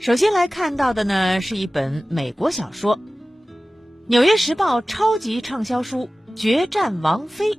首先来看到的呢，是一本美国小说，《纽约时报》超级畅销书《决战王妃》。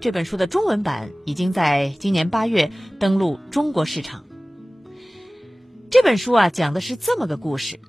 这本书的中文版已经在今年八月登陆中国市场。这本书啊，讲的是这么个故事：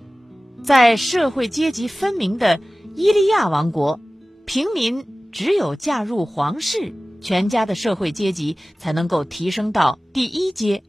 在社会阶级分明的伊利亚王国，平民只有嫁入皇室，全家的社会阶级才能够提升到第一阶。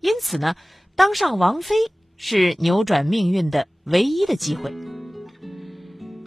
因此呢，当上王妃是扭转命运的唯一的机会。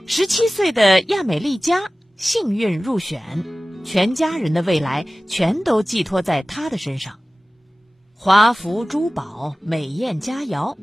十七岁的亚美丽嘉幸运入选。全家人的未来全都寄托在他的身上，华服珠宝、美艳佳肴，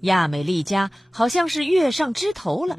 亚美丽家好像是跃上枝头了。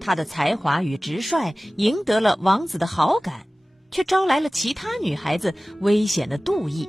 她的才华与直率赢得了王子的好感，却招来了其他女孩子危险的妒意。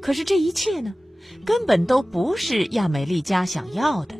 可是这一切呢，根本都不是亚美丽家想要的。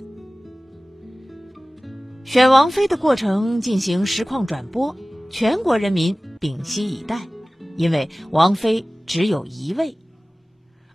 选王妃的过程进行实况转播，全国人民。屏息以待，因为王妃只有一位，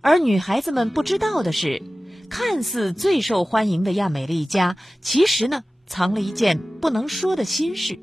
而女孩子们不知道的是，看似最受欢迎的亚美丽家，其实呢藏了一件不能说的心事，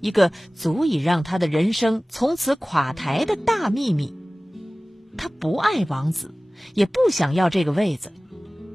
一个足以让她的人生从此垮台的大秘密。她不爱王子，也不想要这个位子。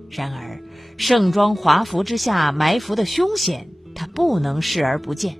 然而，盛装华服之下埋伏的凶险，他不能视而不见。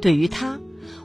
对于他。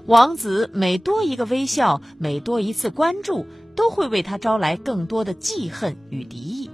王子每多一个微笑，每多一次关注，都会为他招来更多的记恨与敌意。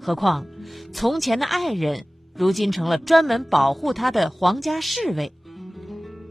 何况，从前的爱人，如今成了专门保护他的皇家侍卫。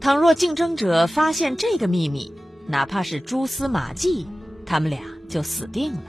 倘若竞争者发现这个秘密，哪怕是蛛丝马迹，他们俩就死定了。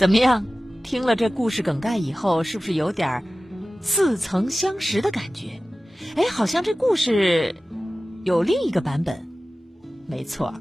怎么样？听了这故事梗概以后，是不是有点似曾相识的感觉？哎，好像这故事。有另一个版本，没错，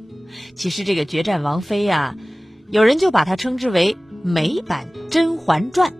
其实这个《决战王妃》呀，有人就把它称之为美版《甄嬛传》，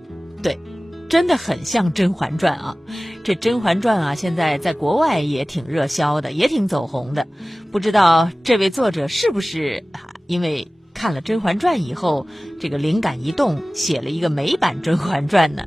对，真的很像《甄嬛传》啊。这《甄嬛传》啊，现在在国外也挺热销的，也挺走红的。不知道这位作者是不是啊？因为看了《甄嬛传》以后，这个灵感一动，写了一个美版《甄嬛传》呢？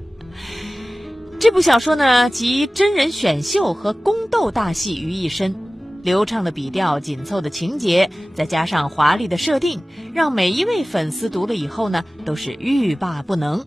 这部小说呢，集真人选秀和宫斗大戏于一身。流畅的笔调、紧凑的情节，再加上华丽的设定，让每一位粉丝读了以后呢，都是欲罢不能。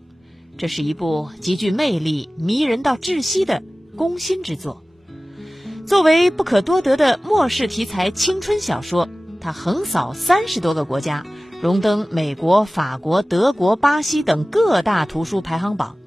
这是一部极具魅力、迷人到窒息的攻心之作。作为不可多得的末世题材青春小说，它横扫三十多个国家，荣登美国、法国、德国、巴西等各大图书排行榜。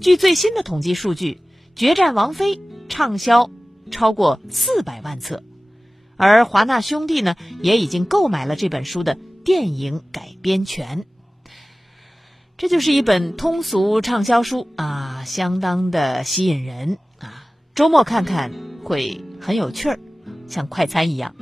据最新的统计数据，《决战王妃》畅销超过四百万册。而华纳兄弟呢，也已经购买了这本书的电影改编权。这就是一本通俗畅销书啊，相当的吸引人啊。周末看看会很有趣儿，像快餐一样。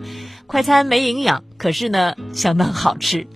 快餐没营养，可是呢，相当好吃。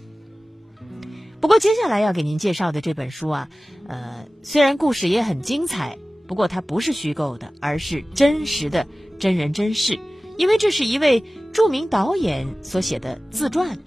不过接下来要给您介绍的这本书啊，呃，虽然故事也很精彩，不过它不是虚构的，而是真实的真人真事。因为这是一位著名导演所写的自传。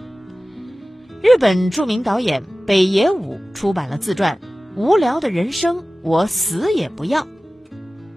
日本著名导演北野武出版了自传《无聊的人生，我死也不要》。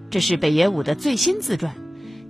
这是北野武的最新自传，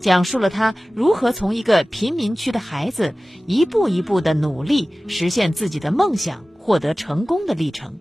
讲述了他如何从一个贫民区的孩子，一步一步的努力实现自己的梦想，获得成功的历程。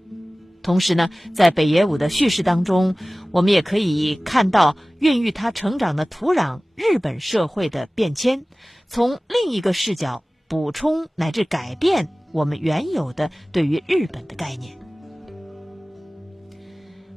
同时呢，在北野武的叙事当中，我们也可以看到孕育他成长的土壤——日本社会的变迁，从另一个视角补充乃至改变我们原有的对于日本的概念。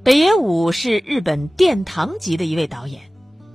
北野武是日本殿堂级的一位导演，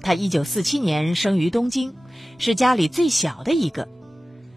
他一九四七年生于东京，是家里最小的一个。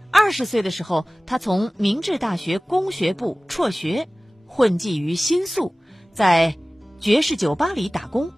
二十岁的时候，他从明治大学工学部辍学。混迹于新宿，在爵士酒吧里打工。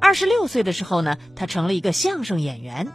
二十六岁的时候呢，他成了一个相声演员，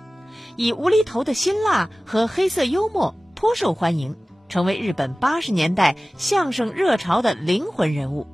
以无厘头的辛辣和黑色幽默颇受欢迎，成为日本八十年代相声热潮的灵魂人物。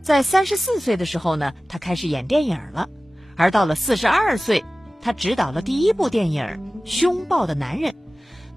在三十四岁的时候呢，他开始演电影了，而到了四十二岁，他执导了第一部电影《凶暴的男人》。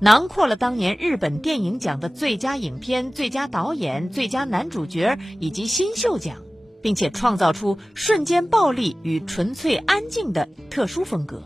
囊括了当年日本电影奖的最佳影片、最佳导演、最佳男主角以及新秀奖，并且创造出瞬间暴力与纯粹安静的特殊风格。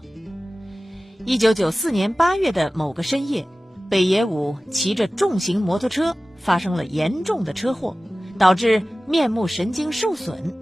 一九九四年八月的某个深夜，北野武骑着重型摩托车发生了严重的车祸，导致面目神经受损。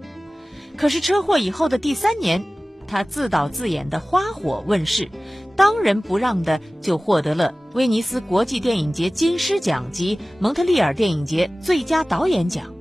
可是车祸以后的第三年，他自导自演的《花火》问世，当仁不让的就获得了威尼斯国际电影节金狮奖及蒙特利尔电影节最佳导演奖。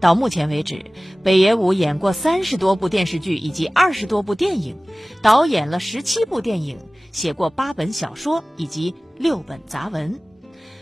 到目前为止，北野武演过三十多部电视剧以及二十多部电影，导演了十七部电影，写过八本小说以及六本杂文，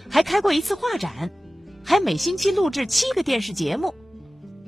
还开过一次画展，还每星期录制七个电视节目，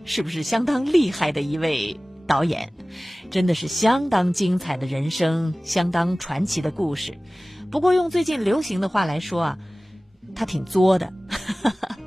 是不是相当厉害的一位导演？真的是相当精彩的人生，相当传奇的故事。不过用最近流行的话来说啊，他挺作的。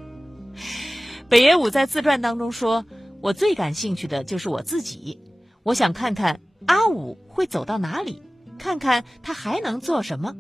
北野武在自传当中说：“我最感兴趣的就是我自己，我想看看阿武会走到哪里，看看他还能做什么。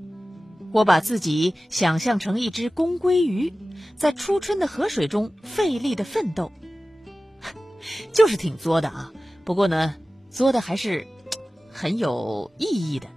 我把自己想象成一只公龟鱼，在初春的河水中费力的奋斗，就是挺作的啊。不过呢，作的还是 很有意义的。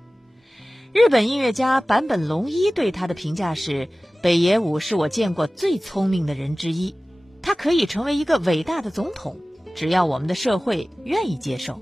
日本音乐家坂本龙一对他的评价是：北野武是我见过最聪明的人之一。”他可以成为一个伟大的总统，只要我们的社会愿意接受。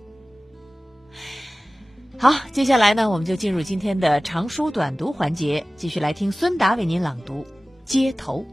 好，接下来呢，我们就进入今天的长书短读环节，继续来听孙达为您朗读《街头》。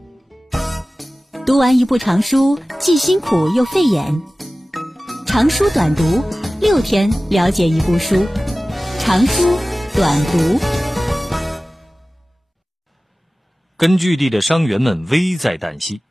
读完一部长书，既辛苦又费眼。长书短读，六天了解一部书。长书短读。根据地的伤员们危在旦夕。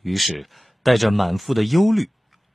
于是，带着满腹的忧虑，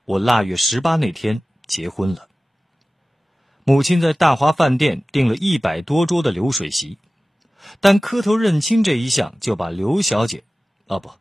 我腊月十八那天结婚了。母亲在大华饭店订了一百多桌的流水席，但磕头认亲这一项就把刘小姐，哦不，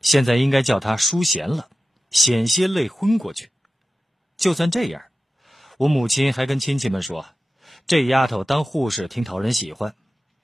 现在应该叫她淑贤了，险些累昏过去。就算这样，我母亲还跟亲戚们说，这丫头当护士挺讨人喜欢，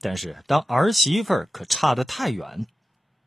但是当儿媳妇可差得太远。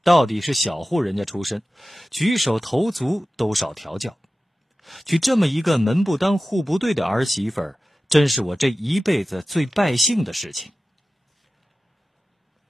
到底是小户人家出身，举手投足都少调教，娶这么一个门不当户不对的儿媳妇儿，真是我这一辈子最败兴的事情。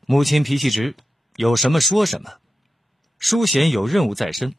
母亲脾气直，有什么说什么。淑贤有任务在身，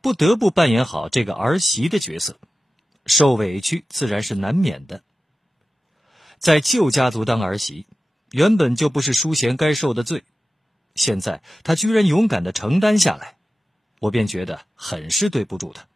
不得不扮演好这个儿媳的角色，受委屈自然是难免的。在旧家族当儿媳，原本就不是淑贤该受的罪。现在她居然勇敢的承担下来，我便觉得很是对不住她，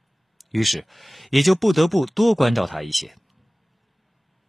于是也就不得不多关照她一些。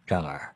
然而，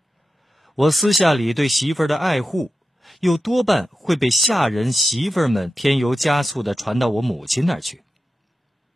我私下里对媳妇儿的爱护，又多半会被下人媳妇儿们添油加醋的传到我母亲那儿去。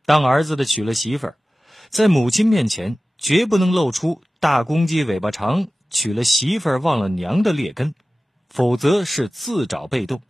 当儿子的娶了媳妇儿，在母亲面前绝不能露出大公鸡尾巴长，娶了媳妇忘了娘的劣根，否则是自找被动。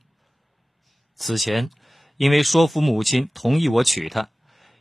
此前，因为说服母亲同意我娶她，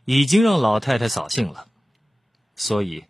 已经让老太太扫兴了，所以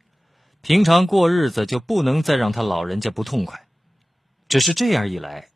平常过日子就不能再让她老人家不痛快。只是这样一来，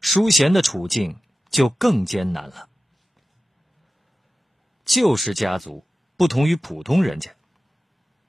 淑贤的处境就更艰难了。旧式家族不同于普通人家，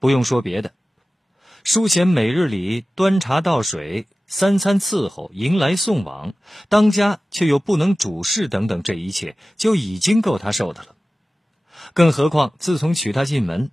不用说别的，淑贤每日里端茶倒水。三餐伺候，迎来送往，当家却又不能主事，等等，这一切就已经够他受的了。更何况，自从娶她进门，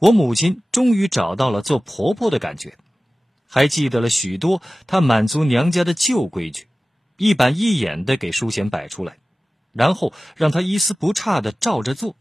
我母亲终于找到了做婆婆的感觉，还记得了许多她满足娘家的旧规矩，一板一眼的给淑贤摆出来，然后让她一丝不差的照着做，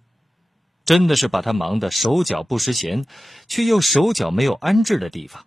真的是把他忙得手脚不时闲，却又手脚没有安置的地方。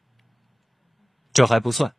这还不算。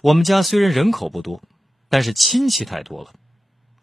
我们家虽然人口不多，但是亲戚太多了，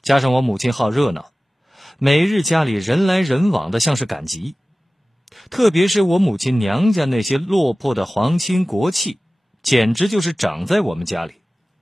加上我母亲好热闹，每日家里人来人往的，像是赶集。特别是我母亲娘家那些落魄的皇亲国戚，简直就是长在我们家里，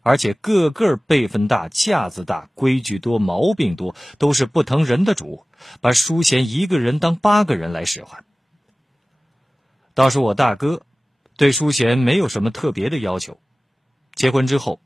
而且个个辈分大、架子大、规矩多、毛病多，都是不疼人的主，把淑贤一个人当八个人来使唤。倒是我大哥，对淑贤没有什么特别的要求。结婚之后，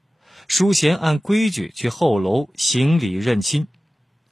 淑贤按规矩去后楼行礼认亲，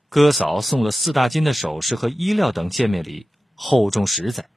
哥嫂送了四大金的首饰和衣料等见面礼，厚重实在。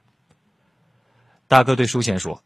大哥对淑贤说：“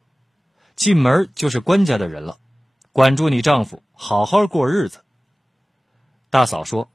进门就是官家的人了，管住你丈夫，好好过日子。”大嫂说：“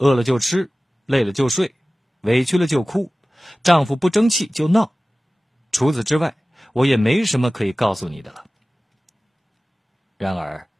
饿了就吃，累了就睡，委屈了就哭，丈夫不争气就闹。除此之外，我也没什么可以告诉你的了。”然而，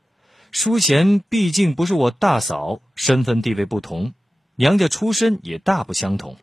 淑贤毕竟不是我大嫂，身份地位不同，娘家出身也大不相同，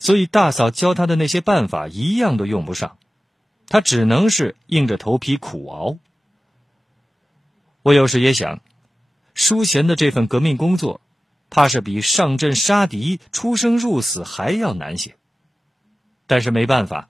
所以大嫂教她的那些办法一样都用不上，她只能是硬着头皮苦熬。我有时也想，淑贤的这份革命工作，怕是比上阵杀敌、出生入死还要难些。但是没办法，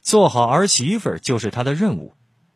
做好儿媳妇就是他的任务。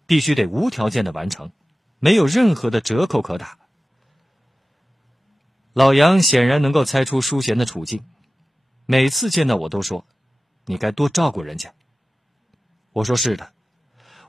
必须得无条件的完成，没有任何的折扣可打。老杨显然能够猜出淑贤的处境，每次见到我都说：“你该多照顾人家。”我说：“是的，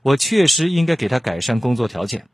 我确实应该给他改善工作条件。”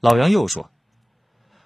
老杨又说：“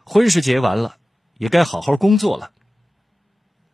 婚事结完了，也该好好工作了。”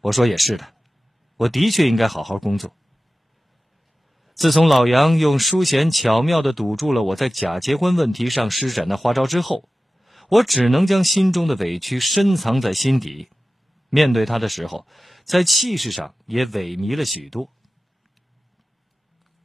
我说：“也是的，我的确应该好好工作。”自从老杨用淑贤巧妙的堵住了我在假结婚问题上施展的花招之后，我只能将心中的委屈深藏在心底。面对他的时候，在气势上也萎靡了许多。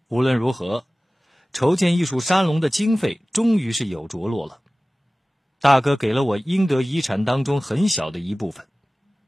无论如何，筹建艺术沙龙的经费终于是有着落了。大哥给了我应得遗产当中很小的一部分，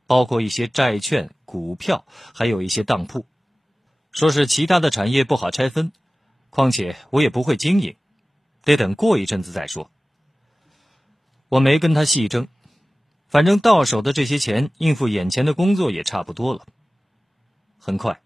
包括一些债券、股票，还有一些当铺。说是其他的产业不好拆分，况且我也不会经营，得等过一阵子再说。我没跟他细争，反正到手的这些钱应付眼前的工作也差不多了。很快，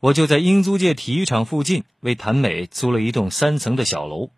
我就在英租界体育场附近为谭美租了一栋三层的小楼，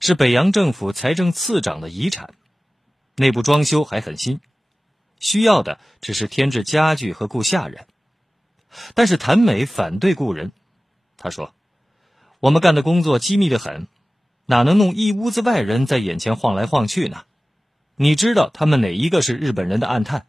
是北洋政府财政次长的遗产，内部装修还很新，需要的只是添置家具和雇下人。但是谭美反对雇人，他说：“我们干的工作机密的很，哪能弄一屋子外人在眼前晃来晃去呢？你知道他们哪一个是日本人的暗探，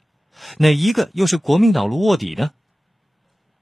哪一个又是国民党卧底呢？”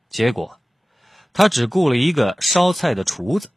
结果，他只雇了一个烧菜的厨子，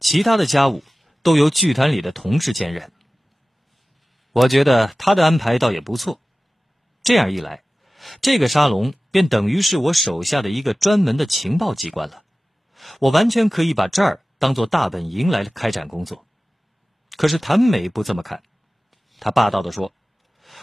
其他的家务都由剧团里的同志兼任。我觉得他的安排倒也不错，这样一来。这个沙龙便等于是我手下的一个专门的情报机关了，我完全可以把这儿当做大本营来开展工作。可是谭美不这么看，他霸道的说：“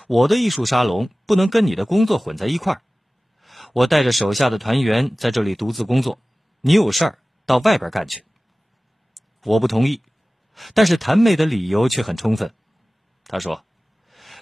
我的艺术沙龙不能跟你的工作混在一块儿，我带着手下的团员在这里独自工作，你有事儿到外边干去。”我不同意，但是谭美的理由却很充分。她说：“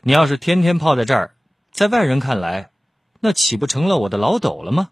你要是天天泡在这儿，在外人看来。”那岂不成了我的老斗了吗？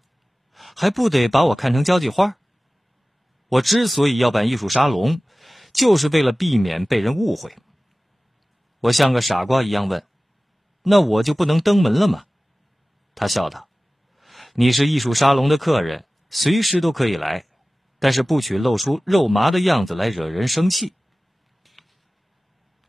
还不得把我看成交际花？我之所以要办艺术沙龙，就是为了避免被人误会。我像个傻瓜一样问：“那我就不能登门了吗？”他笑道：“你是艺术沙龙的客人，随时都可以来，但是不许露出肉麻的样子来惹人生气。”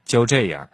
就这样，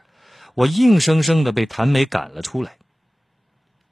我硬生生的被谭美赶了出来。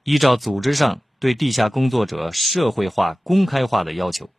依照组织上对地下工作者社会化、公开化的要求，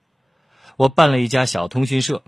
我办了一家小通讯社，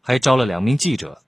还招了两名记者，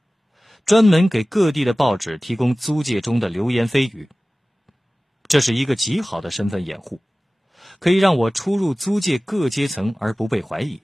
专门给各地的报纸提供租界中的流言蜚语。这是一个极好的身份掩护，可以让我出入租界各阶层而不被怀疑，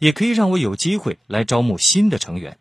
也可以让我有机会来招募新的成员。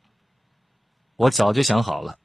我早就想好了，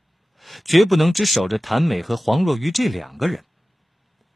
绝不能只守着谭美和黄若愚这两个人。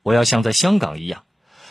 我要像在香港一样，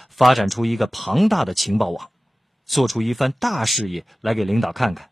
发展出一个庞大的情报网，做出一番大事业来给领导看看，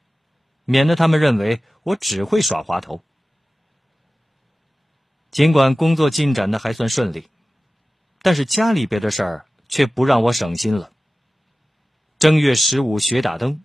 免得他们认为我只会耍滑头。尽管工作进展的还算顺利，但是家里边的事儿却不让我省心了。正月十五雪打灯，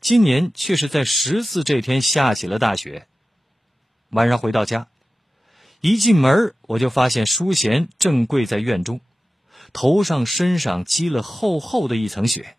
今年却是在十四这天下起了大雪。晚上回到家。一进门，我就发现淑贤正跪在院中，头上、身上积了厚厚的一层雪。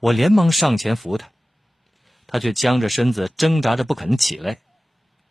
我连忙上前扶他，他却僵着身子挣扎着不肯起来，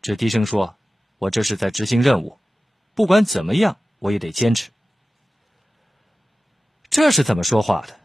只低声说：“我这是在执行任务，不管怎么样，我也得坚持。”这是怎么说话的？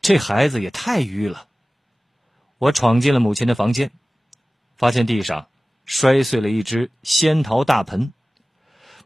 这孩子也太愚了！我闯进了母亲的房间，发现地上摔碎了一只仙桃大盆，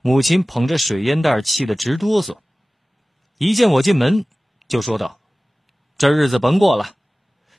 母亲捧着水烟袋，气得直哆嗦。一见我进门，就说道：“这日子甭过了，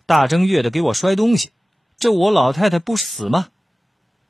大正月的给我摔东西，这我老太太不死吗？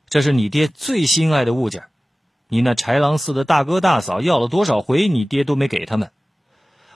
这是你爹最心爱的物件，你那豺狼似的大哥大嫂要了多少回，你爹都没给他们。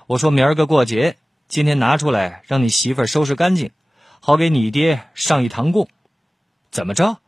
我说明儿个过节，今天拿出来让你媳妇收拾干净。”好给你爹上一堂供，怎么着？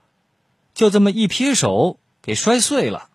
就这么一撇手，给摔碎了。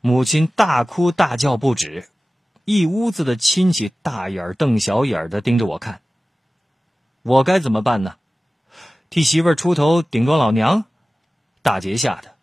母亲大哭大叫不止，一屋子的亲戚大眼瞪小眼的盯着我看。我该怎么办呢？替媳妇出头顶撞老娘？大节下的，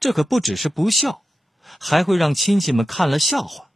这可不只是不孝，还会让亲戚们看了笑话。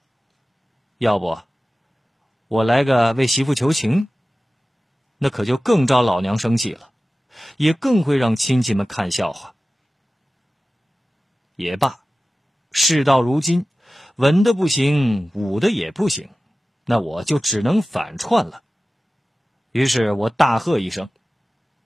要不，我来个为媳妇求情？那可就更招老娘生气了，也更会让亲戚们看笑话。也罢，事到如今，文的不行，武的也不行，那我就只能反串了。于是我大喝一声：“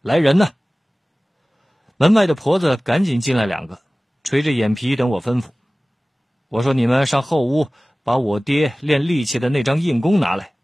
来人呐！”门外的婆子赶紧进来两个，垂着眼皮等我吩咐。我说：“你们上后屋，把我爹练力气的那张硬弓拿来。”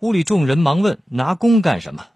屋里众人忙问：“拿弓干什么？”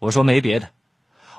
我说：“没别的，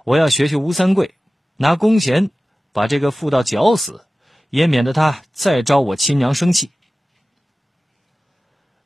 我要学学吴三桂，拿弓弦把这个妇道绞死，也免得他再招我亲娘生气。”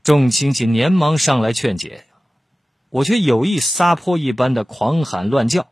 众亲戚连忙上来劝解，我却有意撒泼一般的狂喊乱叫，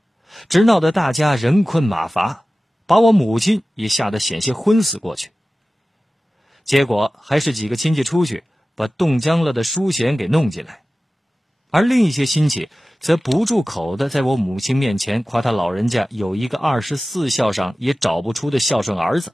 直闹得大家人困马乏，把我母亲也吓得险些昏死过去。结果还是几个亲戚出去把冻僵了的书弦给弄进来。而另一些亲戚则不住口的在我母亲面前夸他老人家有一个二十四孝上也找不出的孝顺儿子，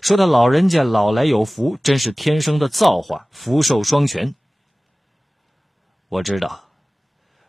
说他老人家老来有福，真是天生的造化，福寿双全。我知道，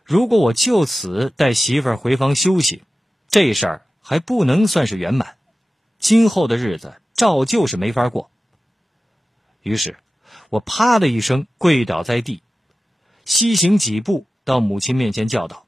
如果我就此带媳妇儿回房休息，这事儿还不能算是圆满，今后的日子照旧是没法过。于是，我啪的一声跪倒在地。西行几步，到母亲面前叫道：“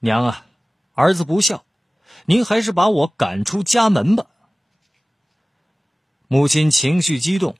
娘啊，儿子不孝，您还是把我赶出家门吧。”母亲情绪激动，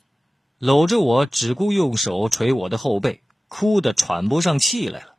搂着我，只顾用手捶我的后背，哭得喘不上气来了。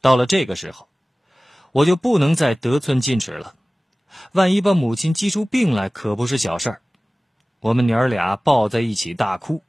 到了这个时候，我就不能再得寸进尺了，万一把母亲激出病来，可不是小事儿。我们娘儿俩抱在一起大哭。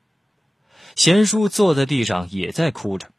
贤叔坐在地上也在哭着，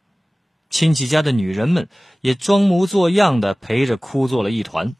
亲戚家的女人们也装模作样的陪着哭作了一团。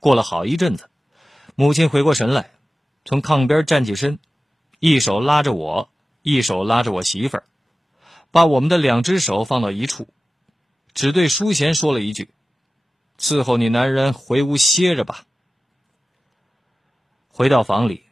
过了好一阵子，母亲回过神来，从炕边站起身，一手拉着我，一手拉着我媳妇儿，把我们的两只手放到一处，只对淑贤说了一句：“伺候你男人回屋歇着吧。”回到房里，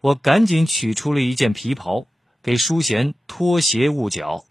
我赶紧取出了一件皮袍。给淑贤脱鞋捂脚，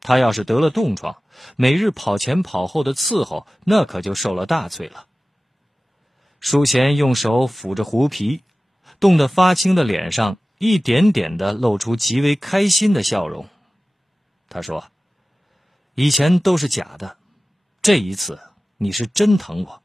他要是得了冻疮，每日跑前跑后的伺候，那可就受了大罪了。淑贤用手抚着狐皮，冻得发青的脸上一点点的露出极为开心的笑容。他说：“以前都是假的，这一次你是真疼我。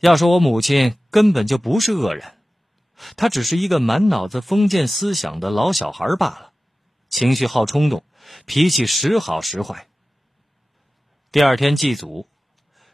要说我母亲根本就不是恶人。”她只是一个满脑子封建思想的老小孩罢了，情绪好冲动，脾气时好时坏。第二天祭祖，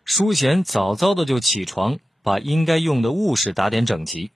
淑贤早早的就起床，把应该用的物事打点整齐。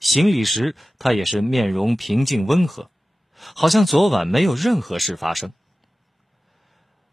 行礼时，他也是面容平静温和，好像昨晚没有任何事发生。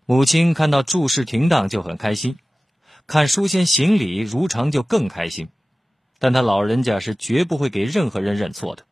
母亲看到诸事停当就很开心，看淑贤行礼如常就更开心。但他老人家是绝不会给任何人认错的。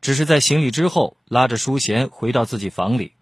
只是在行礼之后，拉着淑贤回到自己房里，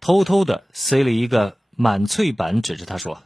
偷偷的塞了一个满翠板，指着他说：“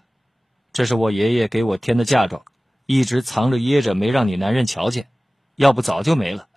这是我爷爷给我添的嫁妆，一直藏着掖着，没让你男人瞧见，要不早就没了。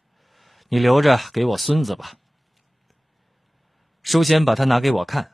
你留着给我孙子吧。”淑贤把他拿给我看，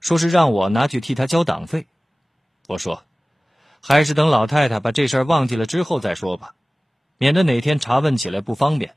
说是让我拿去替他交党费。我说。还是等老太太把这事儿忘记了之后再说吧，免得哪天查问起来不方便。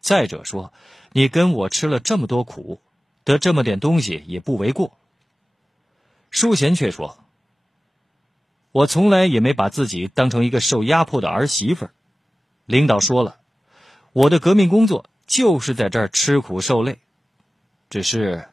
再者说，你跟我吃了这么多苦，得这么点东西也不为过。淑贤却说：“我从来也没把自己当成一个受压迫的儿媳妇儿。领导说了，我的革命工作就是在这儿吃苦受累。只是，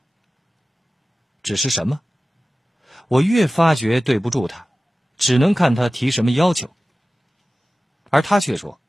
只是什么？我越发觉对不住他，只能看他提什么要求。而他却说，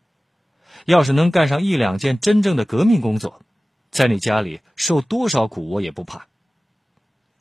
要是能干上一两件真正的革命工作，在你家里受多少苦我也不怕。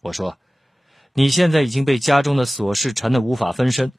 我说。”你现在已经被家中的琐事缠得无法分身，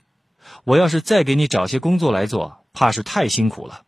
我要是再给你找些工作来做，怕是太辛苦了。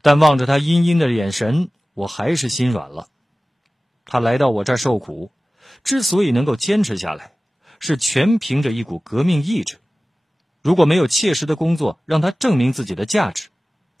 但望着他阴阴的眼神，我还是心软了。他来到我这儿受苦，之所以能够坚持下来，是全凭着一股革命意志。如果没有切实的工作让他证明自己的价值，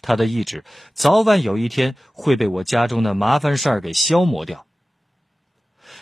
他的意志早晚有一天会被我家中的麻烦事儿给消磨掉。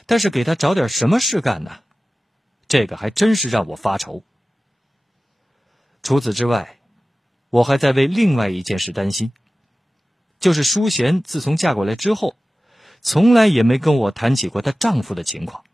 但是给他找点什么事干呢？这个还真是让我发愁。除此之外，我还在为另外一件事担心，就是淑贤自从嫁过来之后，从来也没跟我谈起过她丈夫的情况。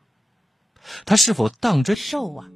她是否当真瘦啊？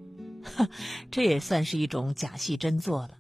这也算是一种假戏真做了。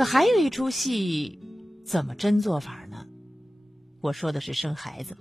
可还有一出戏，怎么真做法呢？我说的是生孩子。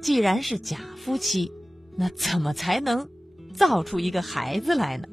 既然是假夫妻，那怎么才能？造出一个孩子来呢，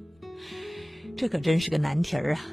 这可真是个难题儿啊！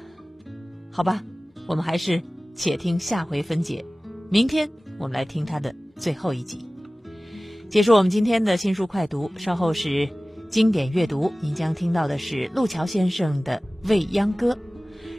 好吧，我们还是且听下回分解。明天我们来听他的最后一集，结束我们今天的新书快读。稍后是经典阅读，您将听到的是路桥先生的《未央歌》。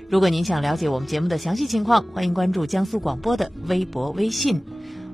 如果您想了解我们节目的详细情况，欢迎关注江苏广播的微博、微信。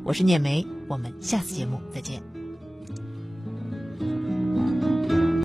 我是聂梅，我们下次节目再见。